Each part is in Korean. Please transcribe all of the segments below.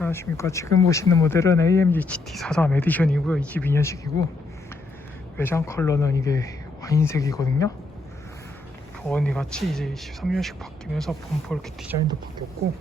안녕하십니까. 지금 보시는 모델은 AMG GT43 에디션이고요. 22년식이고 외장 컬러는 이게 와인색이거든요. 버건디 같이 이제 23년식 바뀌면서 범퍼 이렇게 디자인도 바뀌었고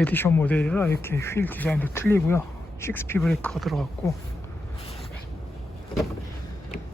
에디션 모델이라 이렇게 휠 디자인도 틀리고요. 6P 브레이크가 들어갔고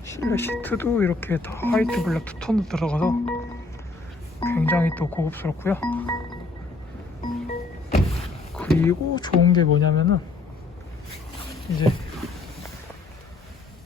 실내 시트도 이렇게 다 화이트 블랙 투톤으로 들어가서 굉장히 또 고급스럽고요 그리고 좋은 게 뭐냐면은 이제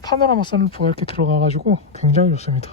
파노라마 선루프가 이렇게 들어가 가지고 굉장히 좋습니다.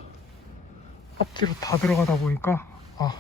앞뒤로 다 들어가다 보니까 아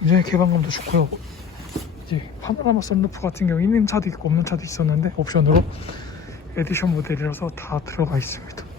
굉장히 개방감도 좋고요. 이제 파노라마 선루프 같은 경우 있는 차도 있고 없는 차도 있었는데 옵션으로 에디션 모델이라서 다 들어가 있습니다.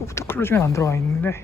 소프트 클로징은 안 들어가 있는데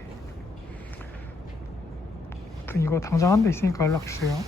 아무튼 이거 당장 한 대 있으니까 연락 주세요.